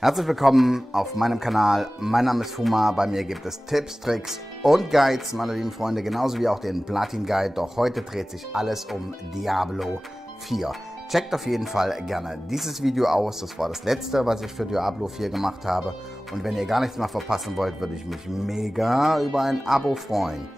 Herzlich willkommen auf meinem Kanal. Mein Name ist Fuma. Bei mir gibt es Tipps, Tricks und Guides, meine lieben Freunde, genauso wie auch den Platin Guide. Doch heute dreht sich alles um Diablo 4. Checkt auf jeden Fall gerne dieses Video aus. Das war das letzte, was ich für Diablo 4 gemacht habe. Und wenn ihr gar nichts mehr verpassen wollt, würde ich mich mega über ein Abo freuen.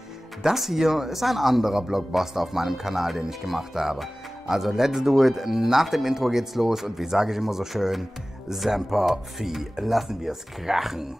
Das hier ist ein anderer Blockbuster auf meinem Kanal, den ich gemacht habe. Also let's do it. Nach dem Intro geht's los und wie sage ich immer so schön, Semper Fi. Lassen wir es krachen.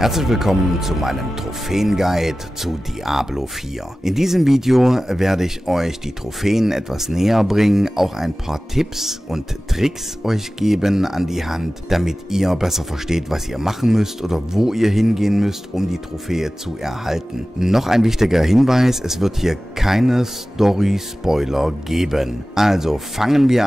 Herzlich willkommen zu meinem Trophäenguide zu Diablo 4. In diesem Video werde ich euch die Trophäen etwas näher bringen, auch ein paar Tipps und Tricks euch geben an die Hand, damit ihr besser versteht, was ihr machen müsst oder wo ihr hingehen müsst, um die Trophäe zu erhalten. Noch ein wichtiger Hinweis, es wird hier keine Story-Spoiler geben. Also fangen wir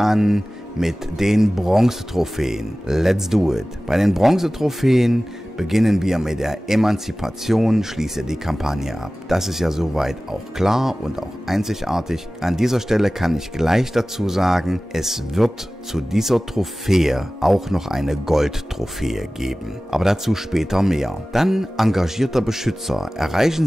an mit den Bronzetrophäen. Let's do it. Bei den Bronzetrophäen beginnen wir mit der Emanzipation, schließe die Kampagne ab. Das ist ja soweit auch klar und auch einzigartig. An dieser Stelle kann ich gleich dazu sagen, es wird zu dieser Trophäe auch noch eine Goldtrophäe geben. Aber dazu später mehr. Dann engagierter Beschützer. Erreichen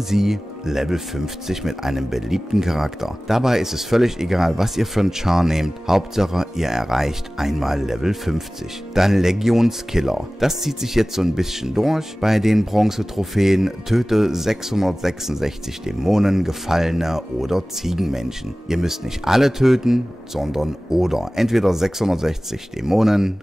Sie Level 50 mit einem beliebten Charakter. Dabei ist es völlig egal, was ihr für einen Char nehmt. Hauptsache, ihr erreicht einmal Level 50. Dann Legionskiller. Das zieht sich jetzt so ein bisschen durch. Bei den Bronze-Trophäen töte 666 Dämonen, Gefallene oder Ziegenmenschen. Ihr müsst nicht alle töten, sondern oder. Entweder 660 Dämonen,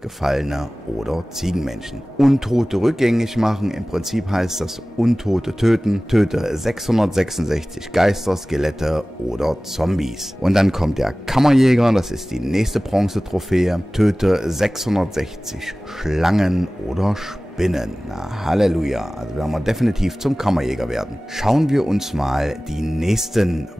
Gefallene oder Ziegenmenschen. Untote rückgängig machen. Im Prinzip heißt das Untote töten. Töte 600 266 Geister, Skelette oder Zombies. Und dann kommt der Kammerjäger, das ist die nächste Bronze-Trophäe. Töte 660 Schlangen oder Spinnen. Na, Halleluja. Also werden wir definitiv zum Kammerjäger werden. Schauen wir uns mal die nächsten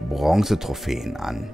Bronze-Trophäen an.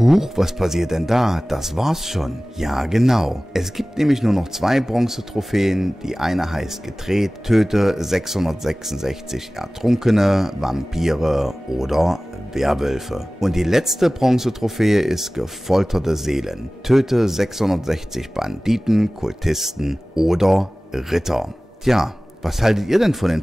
Huch, was passiert denn da? Das war's schon. Ja, genau. Es gibt nämlich nur noch zwei Bronzetrophäen. Die eine heißt gedreht, töte 666 Ertrunkene, Vampire oder Werwölfe. Und die letzte Bronzetrophäe ist gefolterte Seelen. Töte 660 Banditen, Kultisten oder Ritter. Tja, was haltet ihr denn von den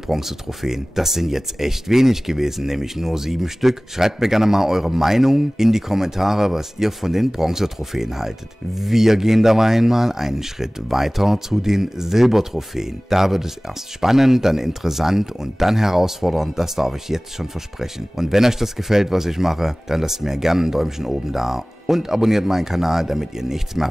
Bronzetrophäen? Das sind jetzt echt wenig gewesen, nämlich nur sieben Stück. Schreibt mir gerne mal eure Meinung in die Kommentare, was ihr von den Bronzetrophäen haltet. Wir gehen dabei mal einen Schritt weiter zu den Silbertrophäen. Da wird es erst spannend, dann interessant und dann herausfordernd. Das darf ich jetzt schon versprechen. Und wenn euch das gefällt, was ich mache, dann lasst mir gerne ein Däumchen oben da und abonniert meinen Kanal, damit ihr nichts mehr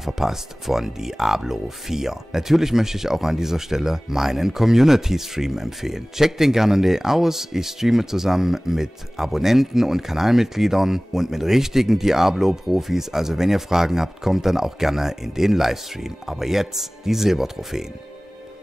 verpasst von Diablo 4. Natürlich möchte ich auch an dieser Stelle meinen Community Stream empfehlen. Checkt den gerne aus. Ich streame zusammen mit Abonnenten und Kanalmitgliedern und mit richtigen Diablo-Profis. Also wenn ihr Fragen habt, kommt dann auch gerne in den Livestream. Aber jetzt die Silbertrophäen.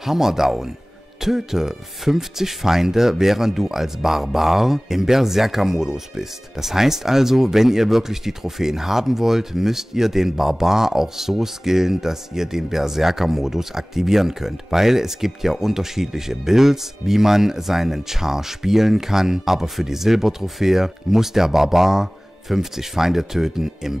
Hammerdown Töte 50 Feinde, während du als Barbar im Berserker-Modus bist. Das heißt also, wenn ihr wirklich die Trophäen haben wollt, müsst ihr den Barbar auch so skillen, dass ihr den Berserker-Modus aktivieren könnt. Weil es gibt ja unterschiedliche Builds, wie man seinen Char spielen kann. Aber für die Silbertrophäe muss der Barbar 50 Feinde töten im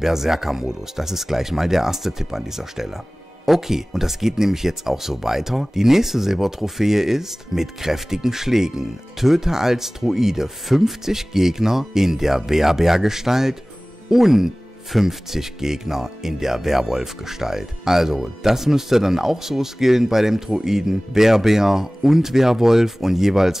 Berserker-Modus. Das ist gleich mal der erste Tipp an dieser Stelle. Okay, und das geht nämlich jetzt auch so weiter. Die nächste Silbertrophäe ist mit kräftigen Schlägen. Töte als Druide 50 Gegner in der Werbeergestalt und 50 Gegner in der Werwolf-Gestalt. Also, das müsste dann auch so skillen bei dem Druiden. Werbär und Werwolf und jeweils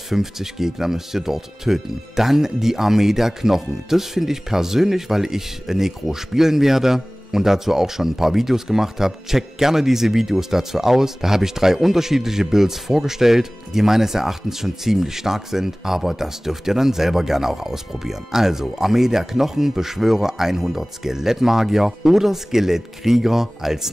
50 Gegner müsst ihr dort töten. Dann die Armee der Knochen. Das finde ich persönlich, weil ich Necro spielen werde, und dazu auch schon ein paar Videos gemacht habe. Checkt gerne diese Videos dazu aus. Da habe ich drei unterschiedliche Builds vorgestellt, die meines Erachtens schon ziemlich stark sind, aber das dürft ihr dann selber gerne auch ausprobieren. Also Armee der Knochen, beschwöre 100 Skelettmagier oder Skelettkrieger als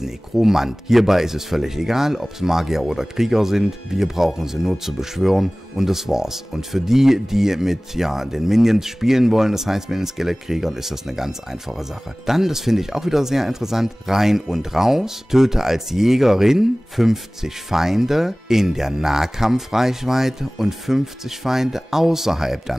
Nekromant. Hierbei ist es völlig egal, ob es Magier oder Krieger sind. Wir brauchen sie nur zu beschwören und das war's. Und für die, die mit ja, den Minions spielen wollen, das heißt mit den Skelettkriegern, ist das eine ganz einfache Sache. Dann, das finde ich auch wieder sehr interessant. Rein und raus. Töte als Jägerin 50 Feinde in der Nahkampfreichweite und 50 Feinde außerhalb der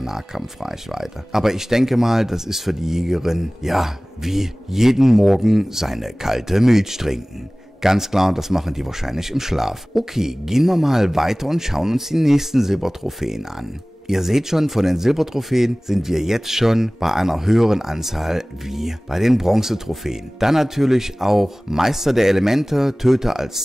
Nahkampfreichweite. Aber ich denke mal, das ist für die Jägerin, ja, wie jeden Morgen seine kalte Milch trinken. Ganz klar, das machen die wahrscheinlich im Schlaf. Okay, gehen wir mal weiter und schauen uns die nächsten Silbertrophäen an. Ihr seht schon, von den Silbertrophäen sind wir jetzt schon bei einer höheren Anzahl wie bei den Bronzetrophäen. Dann natürlich auch Meister der Elemente, Töte als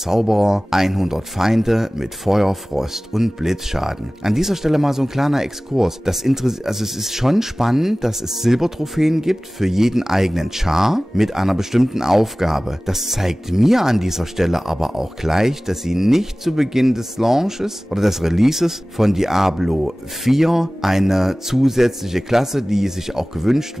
Zauberer, 100 Feinde mit Feuer, Frost und Blitzschaden. An dieser Stelle mal so ein kleiner Exkurs. Das interessiert, also es ist schon spannend, dass es Silbertrophäen gibt für jeden eigenen Char mit einer bestimmten Aufgabe. Das zeigt mir an dieser Stelle aber auch gleich, dass sie nicht zu Beginn des Launches oder des Releases von Diablo 4 4 eine zusätzliche Klasse, die sich auch gewünscht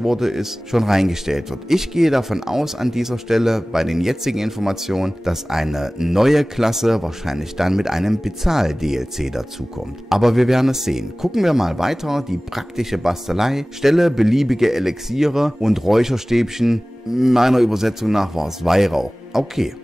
wurde, ist, schon reingestellt wird. Ich gehe davon aus an dieser Stelle bei den jetzigen Informationen, dass eine neue Klasse wahrscheinlich dann mit einem Bezahl-DLC dazukommt. Aber wir werden es sehen. Gucken wir mal weiter. Die praktische Bastelei. Stelle beliebige Elixiere und Räucherstäbchen. Meiner Übersetzung nach war es Weihrauch. Okay,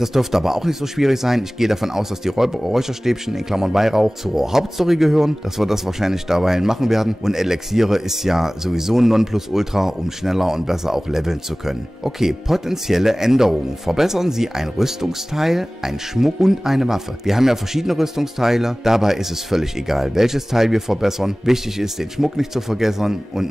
das dürfte aber auch nicht so schwierig sein. Ich gehe davon aus, dass die Räucherstäbchen in Klammern Weihrauch zur Hauptstory gehören, dass wir das wahrscheinlich dabei machen werden. Und Elixiere ist ja sowieso ein Nonplusultra, um schneller und besser auch leveln zu können. Okay, potenzielle Änderungen. Verbessern Sie ein Rüstungsteil, ein Schmuck und eine Waffe. Wir haben ja verschiedene Rüstungsteile. Dabei ist es völlig egal, welches Teil wir verbessern. Wichtig ist, den Schmuck nicht zu vergessen und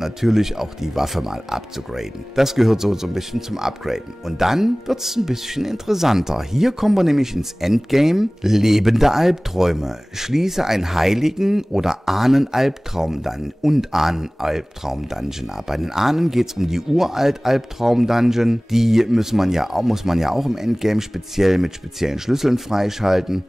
natürlich auch die Waffe mal abzugraden. Das gehört so, so ein bisschen zum Upgraden. Und dann wird es ein bisschen interessanter. Hier kommen wir nämlich ins Endgame. Lebende Albträume. Schließe ein Heiligen- oder Ahnen-Albtraum-Dungeon und Ahnen-Albtraum-Dungeon ab. Bei den Ahnen geht es um die Uralt-Albtraum-Dungeon. Die muss man, ja auch, muss man ja auch im Endgame speziell mit speziellen Schlüsseln freischalten.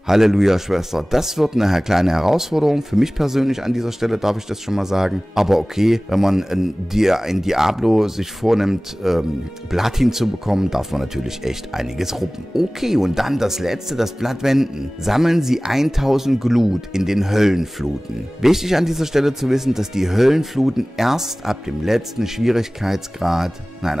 Halleluja, Schwester. Das wird eine kleine Herausforderung. Für mich persönlich an dieser Stelle darf ich das schon mal sagen. Aber okay, wenn man in, Diablo sich vornimmt, ähm, Platin zu bekommen, darf man natürlich echt einiges ruppen. Okay. Okay, und dann das letzte, das Blatt wenden. Sammeln Sie 1000 Glut in den Höllenfluten. Wichtig an dieser Stelle zu wissen, dass die Höllenfluten erst ab dem letzten Schwierigkeitsgrad nein,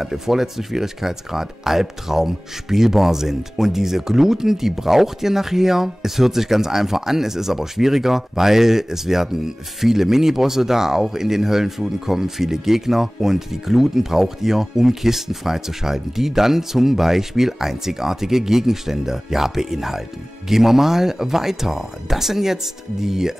ab dem vorletzten Schwierigkeitsgrad Albtraum spielbar sind. Und diese Gluten, die braucht ihr nachher. Es hört sich ganz einfach an, es ist aber schwieriger, weil es werden viele Minibosse da auch in den Höllenfluten kommen, viele Gegner und die Gluten braucht ihr, um Kisten freizuschalten, die dann zum Beispiel einzigartige Gegenstände ja beinhalten. Gehen wir mal weiter. Das sind jetzt die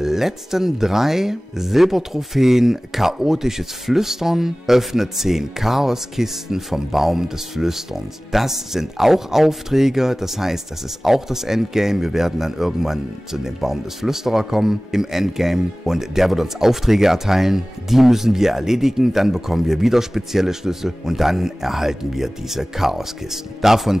letzten drei Silbertrophäen Chaotisches Flüstern, öffne 10 Chaos Kisten vom Baum des Flüsterns. Das sind auch Aufträge, das heißt, das ist auch das Endgame. Wir werden dann irgendwann zu dem Baum des Flüsterer kommen im Endgame und der wird uns Aufträge erteilen. Die müssen wir erledigen, dann bekommen wir wieder spezielle Schlüssel und dann erhalten wir diese Chaoskisten. Davon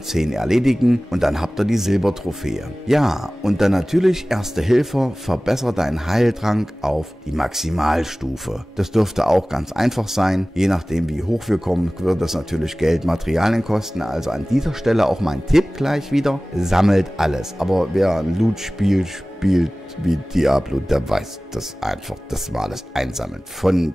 10 erledigen und dann habt ihr die Silbertrophäe. Ja, und dann natürlich Erste Hilfe, verbessere deinen Heiltrank auf die Maximalstufe. Das dürfte auch ganz einfach sein, je nachdem wie hoch wir kommen, wird das natürlich Geld, Materialien kosten. Also an dieser Stelle auch mein Tipp gleich wieder. Sammelt alles. Aber wer ein Loot-Spiel spielt wie Diablo, der weiß das einfach. Das war alles einsammeln. Von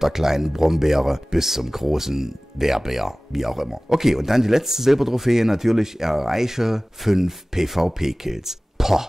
der kleinen Brombeere bis zum großen Wehrbär, wie auch immer. Okay, und dann die letzte Silbertrophäe natürlich. Erreiche 5 PvP-Kills. Poh.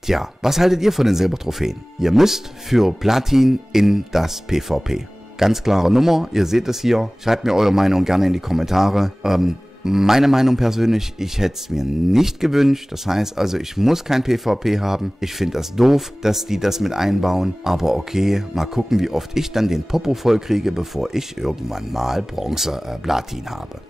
Tja, was haltet ihr von den Silbertrophäen? Ihr müsst für Platin in das PvP. Ganz klare Nummer, ihr seht es hier. Schreibt mir eure Meinung gerne in die Kommentare. Ähm, meine Meinung persönlich, ich hätte es mir nicht gewünscht. Das heißt also, ich muss kein PvP haben. Ich finde das doof, dass die das mit einbauen. Aber okay, mal gucken, wie oft ich dann den Popo voll kriege, bevor ich irgendwann mal Bronze, äh, Platin habe.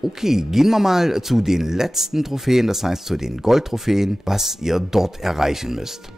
Okay, gehen wir mal zu den letzten Trophäen, das heißt zu den Goldtrophäen, was ihr dort erreichen müsst.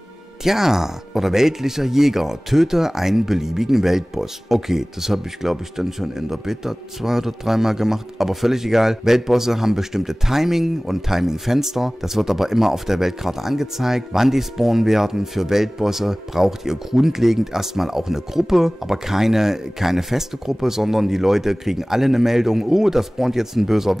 Tja, oder weltlicher Jäger, töte einen beliebigen Weltboss. Okay, das habe ich glaube ich dann schon in der Beta zwei oder dreimal gemacht, aber völlig egal. Weltbosse haben bestimmte Timing und Timingfenster. Das wird aber immer auf der Weltkarte angezeigt, wann die spawnen werden. Für Weltbosse braucht ihr grundlegend erstmal auch eine Gruppe, aber keine, keine feste Gruppe, sondern die Leute kriegen alle eine Meldung, oh, das spawnt jetzt ein böser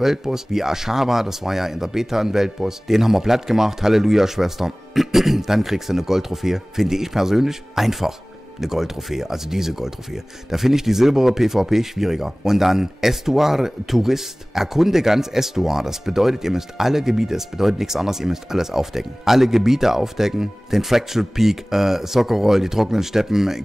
Weltboss, wie Ashava, das war ja in der Beta ein Weltboss. Den haben wir platt gemacht, Halleluja, Schwester. dann kriegst du eine Goldtrophäe. Finde ich persönlich einfach. eine Goldtrophäe, also diese Goldtrophäe. Da finde ich die silbere PvP schwieriger. Und dann Estuar Tourist. Erkunde ganz Estuar. Das bedeutet, ihr müsst alle Gebiete, es bedeutet nichts anderes, ihr müsst alles aufdecken. Alle Gebiete aufdecken. Den Fractured Peak, äh, Sokorol, die trockenen Steppen,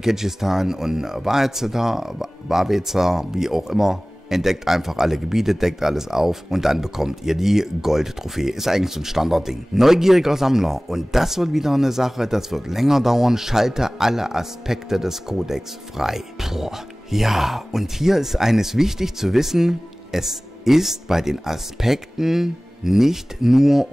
Kirgistan und Wazeta, Wabeza, wie auch immer entdeckt einfach alle Gebiete, deckt alles auf und dann bekommt ihr die Goldtrophäe. Ist eigentlich so ein Standardding. Neugieriger Sammler und das wird wieder eine Sache, das wird länger dauern. Schalte alle Aspekte des Codex frei. Boah. Ja, und hier ist eines wichtig zu wissen. Es ist bei den Aspekten nicht nur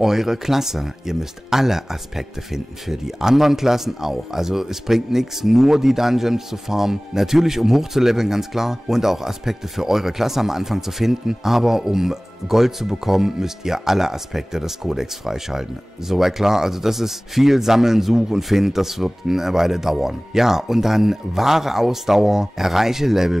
eure Klasse. Ihr müsst alle Aspekte finden, für die anderen Klassen auch. Also es bringt nichts, nur die Dungeons zu farmen. Natürlich, um hochzuleveln, ganz klar. Und auch Aspekte für eure Klasse am Anfang zu finden. Aber um Gold zu bekommen, müsst ihr alle Aspekte des Codex freischalten. Soweit klar, also das ist viel Sammeln, Such und Find, das wird eine Weile dauern. Ja, und dann wahre Ausdauer, erreiche Level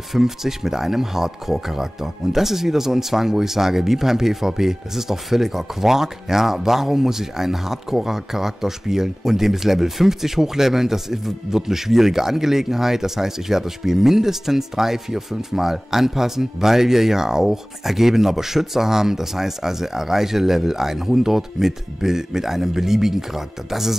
50 mit einem Hardcore-Charakter. Und das ist wieder so ein Zwang, wo ich sage, wie beim PvP, das ist doch völliger Quark. Ja, warum muss ich einen Hardcore-Charakter spielen und den bis Level 50 hochleveln? Das wird eine schwierige Angelegenheit. Das heißt, ich werde das Spiel mindestens drei, vier, fünf Mal anpassen, weil wir ja auch ergebener Beschützer haben. Das heißt also, erreiche Level 100 mit, mit einem beliebigen Charakter. Das ist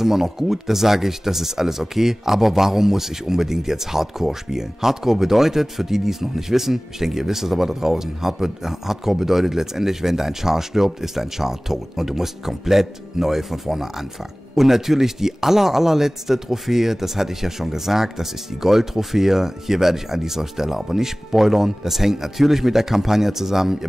immer noch gut. Das sage ich, das ist alles okay. Aber warum muss ich unbedingt jetzt Hardcore spielen? Hardcore bedeutet, für die, die es noch nicht wissen, ich denke, ihr wisst es aber da draußen, Hardcore bedeutet letztendlich, wenn dein Char stirbt, ist dein Char tot. Und du musst komplett neu von vorne anfangen. Und natürlich die aller, allerletzte Trophäe, das hatte ich ja schon gesagt, das ist die Gold-Trophäe. Hier werde ich an dieser Stelle aber nicht spoilern. Das hängt natürlich mit der Kampagne zusammen. Ihr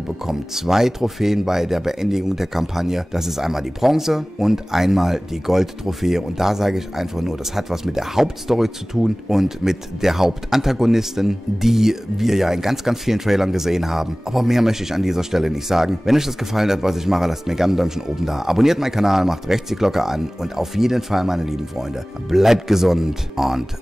bekommt zwei Trophäen bei der Beendigung der Kampagne. Das ist einmal die Bronze und einmal die Gold-Trophäe. Und da sage ich einfach nur, das hat was mit der Hauptstory zu tun und mit der Hauptantagonistin, die wir ja in ganz, ganz vielen Trailern gesehen haben. Aber mehr möchte ich an dieser Stelle nicht sagen. Wenn euch das gefallen hat, was ich mache, lasst mir gerne einen Däumchen oben da. Abonniert meinen Kanal, macht rechts die Glocke an und auf jeden Fall, meine lieben Freunde, bleibt gesund und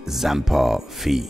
Semper Fi.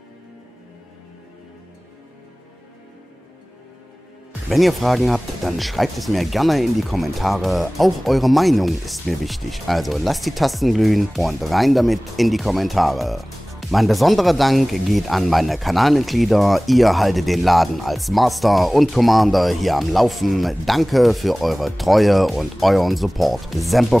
Wenn ihr Fragen habt, dann schreibt es mir gerne in die Kommentare. Auch eure Meinung ist mir wichtig. Also lasst die Tasten glühen und rein damit in die Kommentare. Mein besonderer Dank geht an meine Kanalmitglieder. Ihr haltet den Laden als Master und Commander hier am Laufen. Danke für eure Treue und euren Support. Semper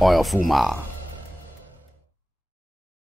euer Fuma.